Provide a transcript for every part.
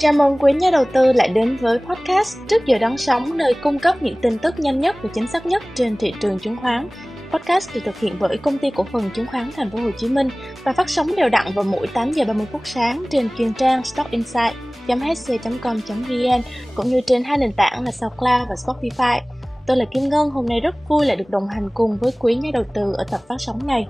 Chào mừng quý nhà đầu tư lại đến với podcast Trước giờ đón sóng nơi cung cấp những tin tức nhanh nhất và chính xác nhất trên thị trường chứng khoán. Podcast được thực hiện bởi công ty cổ phần chứng khoán Thành phố Hồ Chí Minh và phát sóng đều đặn vào mỗi 8 giờ 30 phút sáng trên chuyên trang Stock Insight hc.com.vn cũng như trên hai nền tảng là SoundCloud và Spotify. Tôi là Kim Ngân, hôm nay rất vui lại được đồng hành cùng với quý nhà đầu tư ở tập phát sóng này.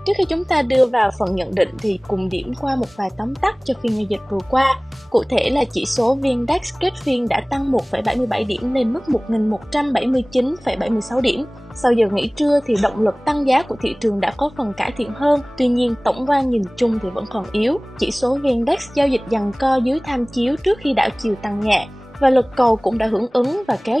Trước khi chúng ta đưa vào phần nhận định thì cùng điểm qua một vài tóm tắt cho phiên giao dịch vừa qua. Cụ thể là chỉ số VN-Index kết phiên đã tăng 1,77 điểm lên mức 1.179,76 điểm. Sau giờ nghỉ trưa thì động lực tăng giá của thị trường đã có phần cải thiện hơn, tuy nhiên tổng quan nhìn chung thì vẫn còn yếu. Chỉ số VN-Index giao dịch dần co dưới tham chiếu trước khi đảo chiều tăng nhẹ, và lực cầu cũng đã hưởng ứng và kéo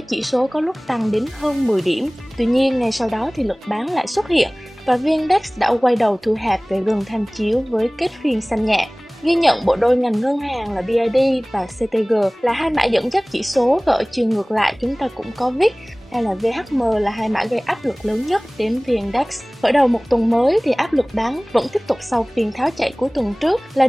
chỉ số có lúc tăng đến hơn 10 điểm. Tuy nhiên, ngay sau đó thì lực bán lại xuất hiện và VN-Index đã quay đầu thu hẹp về gần tham chiếu với kết phiên xanh nhẹ. Ghi nhận bộ đôi ngành ngân hàng là BID và CTG là hai mã dẫn dắt chỉ số và ở chiều ngược lại chúng ta cũng có VIX hay là VHM là hai mã gây áp lực lớn nhất đến VN-Index. Khởi đầu một tuần mới thì áp lực bán vẫn tiếp tục sau phiên tháo chạy cuối tuần trước là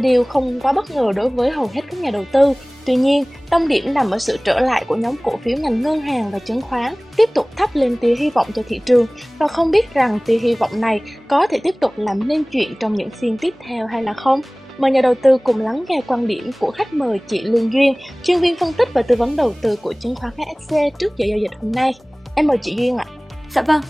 điều không quá bất ngờ đối với hầu hết các nhà đầu tư. Tuy nhiên, tâm điểm nằm ở sự trở lại của nhóm cổ phiếu ngành ngân hàng và chứng khoán, tiếp tục thắp lên tia hy vọng cho thị trường và không biết rằng tia hy vọng này có thể tiếp tục làm nên chuyện trong những phiên tiếp theo hay là không. Mời nhà đầu tư cùng lắng nghe quan điểm của khách mời chị Lương Duyên, chuyên viên phân tích và tư vấn đầu tư của chứng khoán HSC trước giờ giao dịch hôm nay. Em mời chị Duyên ạ. Dạ vâng,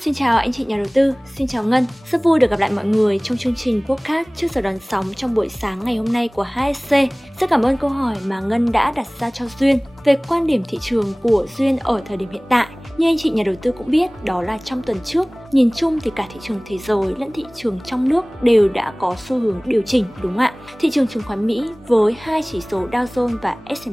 xin chào anh chị nhà đầu tư, xin chào Ngân. Rất vui được gặp lại mọi người trong chương trình podcast trước giờ đón sóng trong buổi sáng ngày hôm nay của HSC. Rất cảm ơn câu hỏi mà Ngân đã đặt ra cho Duyên về quan điểm thị trường của Duyên ở thời điểm hiện tại. Như anh chị nhà đầu tư cũng biết, đó là trong tuần trước, nhìn chung thì cả thị trường thế giới lẫn thị trường trong nước đều đã có xu hướng điều chỉnh đúng không ạ? Thị trường chứng khoán Mỹ với hai chỉ số Dow Jones và S&P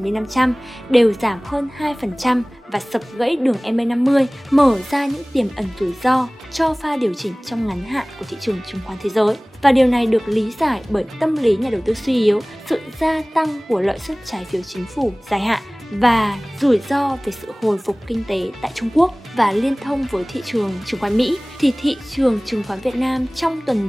500 đều giảm hơn 2% và sập gãy đường MA50, mở ra những tiềm ẩn rủi ro cho pha điều chỉnh trong ngắn hạn của thị trường chứng khoán thế giới. Và điều này được lý giải bởi tâm lý nhà đầu tư suy yếu, sự gia tăng của lợi suất trái phiếu chính phủ dài hạn và rủi ro về sự hồi phục kinh tế tại Trung Quốc và liên thông với thị trường chứng khoán Mỹ thì thị trường chứng khoán Việt Nam trong tuần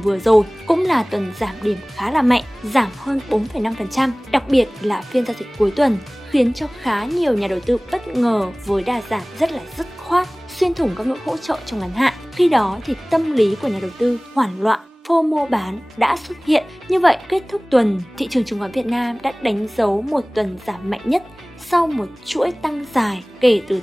vừa rồi cũng là tuần giảm điểm khá là mạnh, giảm hơn 4,5%, đặc biệt là phiên giao dịch cuối tuần khiến cho khá nhiều nhà đầu tư bất ngờ với đà giảm rất là dứt khoát xuyên thủng các ngưỡng hỗ trợ trong ngắn hạn. Khi đó thì tâm lý của nhà đầu tư hoảng loạn FOMO bán đã xuất hiện. Như vậy, kết thúc tuần, thị trường chứng khoán Việt Nam đã đánh dấu một tuần giảm mạnh nhất sau một chuỗi tăng dài kể từ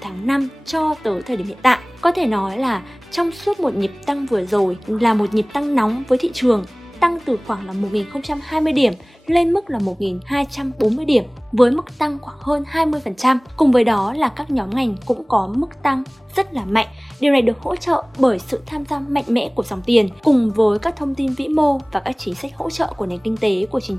tháng 5 cho tới thời điểm hiện tại. Có thể nói là trong suốt một nhịp tăng vừa rồi là một nhịp tăng nóng với thị trường tăng từ khoảng là 1020 điểm lên mức là 1.240 điểm với mức tăng khoảng hơn 20%. Cùng với đó là các nhóm ngành cũng có mức tăng rất là mạnh. Điều này được hỗ trợ bởi sự tham gia mạnh mẽ của dòng tiền cùng với các thông tin vĩ mô và các chính sách hỗ trợ của nền kinh tế của chính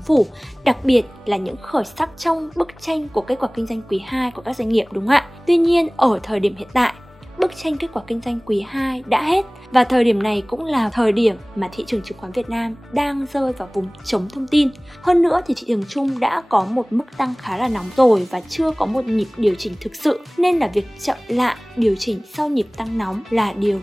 phủ, đặc biệt là những khởi sắc trong bức tranh của kết quả kinh doanh quý 2 của các doanh nghiệp đúng không ạ? Tuy nhiên ở thời điểm hiện tại bức tranh kết quả kinh doanh quý 2 đã hết và thời điểm này cũng là thời điểm mà thị trường chứng khoán Việt Nam đang rơi vào vùng chống thông tin. Hơn nữa thì thị trường chung đã có một mức tăng khá là nóng rồi và chưa có một nhịp điều chỉnh thực sự nên là việc chậm lại điều chỉnh sau nhịp tăng nóng là điều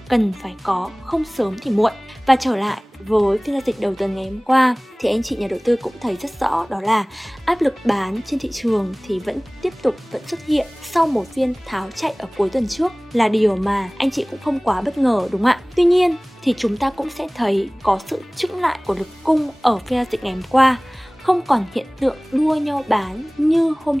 cần phải có, không sớm thì muộn. Và trở lại với phiên giao dịch đầu tuần ngày hôm qua, thì anh chị nhà đầu tư cũng thấy rất rõ đó là áp lực bán trên thị trường thì vẫn tiếp tục, vẫn xuất hiện sau một phiên tháo chạy ở cuối tuần trước là điều mà anh chị cũng không quá bất ngờ, đúng không ạ? Tuy nhiên thì chúng ta cũng sẽ thấy có sự chững lại của lực cung ở phiên giao dịch ngày hôm qua, không còn hiện tượng đua nhau bán như hôm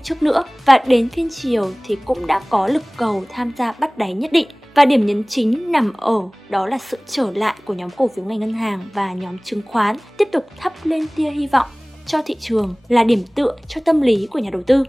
trước nữa và đến phiên chiều thì cũng đã có lực cầu tham gia bắt đáy nhất định và điểm nhấn chính nằm ở đó là sự trở lại của nhóm cổ phiếu ngành ngân hàng và nhóm chứng khoán tiếp tục thắp lên tia hy vọng cho thị trường là điểm tựa cho tâm lý của nhà đầu tư.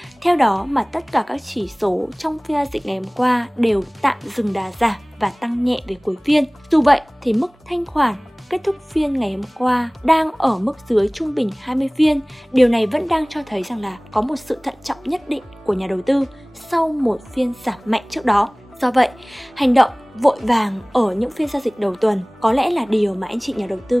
Theo đó mà tất cả các chỉ số trong phiên giao dịch ngày hôm qua đều tạm dừng đà giảm và tăng nhẹ về cuối phiên. Dù vậy thì mức thanh khoản kết thúc phiên ngày hôm qua đang ở mức dưới trung bình 20 phiên. Điều này vẫn đang cho thấy rằng là có một sự thận trọng nhất định của nhà đầu tư sau một phiên giảm mạnh trước đó. Do vậy, hành động vội vàng ở những phiên giao dịch đầu tuần có lẽ là điều mà anh chị nhà đầu tư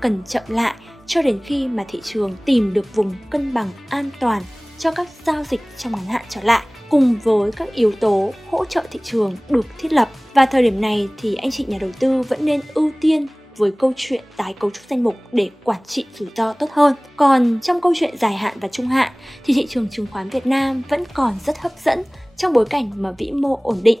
cần chậm lại cho đến khi mà thị trường tìm được vùng cân bằng an toàn cho các giao dịch trong ngắn hạn trở lại cùng với các yếu tố hỗ trợ thị trường được thiết lập. Và thời điểm này thì anh chị nhà đầu tư vẫn nên ưu tiên với câu chuyện tái cấu trúc danh mục để quản trị rủi ro tốt hơn. Còn trong câu chuyện dài hạn và trung hạn thì thị trường chứng khoán Việt Nam vẫn còn rất hấp dẫn trong bối cảnh mà vĩ mô ổn định,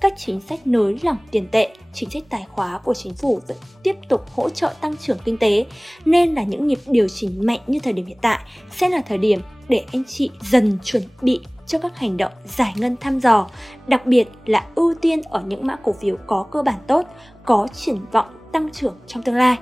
các chính sách nới lỏng tiền tệ, chính sách tài khóa của chính phủ vẫn tiếp tục hỗ trợ tăng trưởng kinh tế, nên là những nhịp điều chỉnh mạnh như thời điểm hiện tại sẽ là thời điểm để anh chị dần chuẩn bị cho các hành động giải ngân thăm dò, đặc biệt là ưu tiên ở những mã cổ phiếu có cơ bản tốt, có triển vọng tăng trưởng trong tương lai.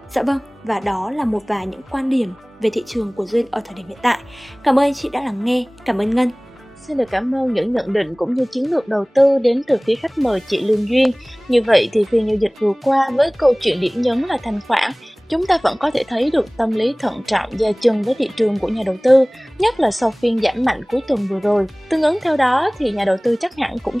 Dạ vâng, và đó là một vài những quan điểm về thị trường của Duyên ở thời điểm hiện tại. Cảm ơn chị đã lắng nghe, cảm ơn Ngân. Xin được cảm ơn những nhận định cũng như chiến lược đầu tư đến từ phía khách mời chị Lương Duyên. Như vậy thì phiên giao dịch vừa qua với câu chuyện điểm nhấn là thanh khoản chúng ta vẫn có thể thấy được tâm lý thận trọng gia chân với thị trường của nhà đầu tư, nhất là sau phiên giảm mạnh cuối tuần vừa rồi. Tương ứng theo đó thì nhà đầu tư chắc hẳn cũng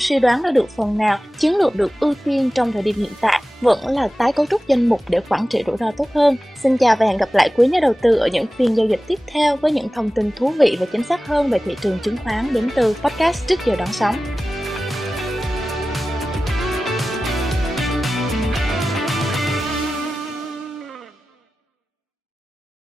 suy đoán ra được phần nào chiến lược được ưu tiên trong thời điểm hiện tại vẫn là tái cấu trúc danh mục để quản trị rủi ro tốt hơn. Xin chào và hẹn gặp lại quý nhà đầu tư ở những phiên giao dịch tiếp theo với những thông tin thú vị và chính xác hơn về thị trường chứng khoán đến từ podcast trước giờ đón sóng.